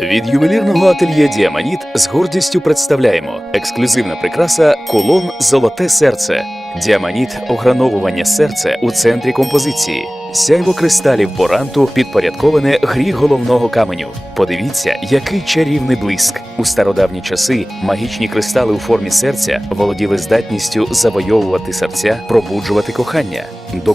Від ювелірного ательє Діаманіт з гордістю представляємо ексклюзивна прикраса колон Золоте серце. Діаманіт ограновування серця у центрі композиції. Сяйво кристалів боранту підпорядковане грі головного каменю. Подивіться, який чарівний блиск. У стародавні часи магічні кристали у формі серця володіли здатністю завойовувати серця, пробуджувати кохання. До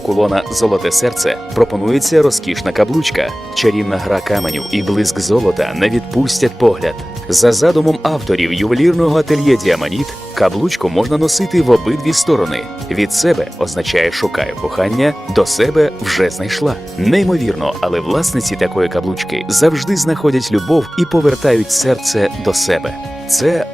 кулона Золоте серце пропонується розкішна каблучка. Чарівна гра каменю і блиск золота не відпустять погляд. За задумом авторів ювелірного ательє Діаманіт, каблучку можна носити в обидві сторони. Від себе означає шукаю кохання, до себе вже знайшла. Неймовірно, але власниці такої каблучки завжди знаходять любов і повертають серце до себе. Це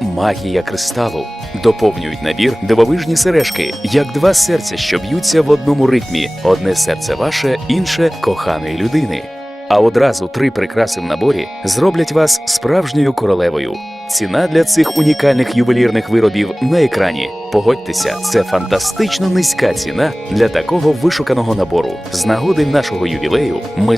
магія кристалу. Доповнюють набір дивовижні сережки, як два серця, що б'ються в одному ритмі: одне серце ваше, інше коханої людини. А одразу три прикраси в наборі зроблять вас справжньою королевою. Ціна для цих унікальних ювелірних виробів на екрані. Погодьтеся, це фантастично низька ціна для такого вишуканого набору. З нагоди нашого ювілею ми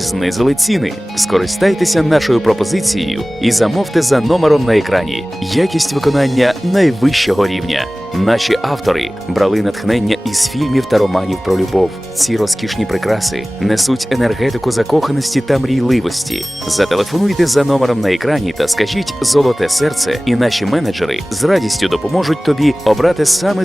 знизили ціни. Скористайтеся нашою пропозицією і замовте за номером на екрані. Якість виконання найвищого рівня. Наші автори брали натхнення із фільмів та романів про любов. Ці розкішні прикраси несуть енергетику закоханості та мрійливості. Зателефонуйте за номером на екрані та скажіть золоте серце, і наші менеджери з радістю допоможуть тобі обрати саме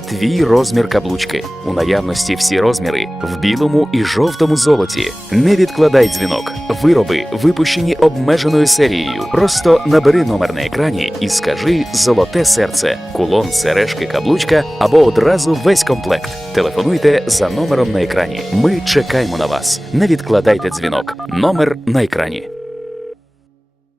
твій розмір каблучки. У наявності всі розміри в білому і жовтому золоті. Не відкладай дзвінок. Вироби випущені обмеженою серією. Просто набери номер на екрані і скажи золоте серце, кулон, сережки, каблучка або одразу весь комплект. Телефонуйте за номером на екрані. Ми чекаємо на вас. Не відкладайте дзвінок. Номер на екрані.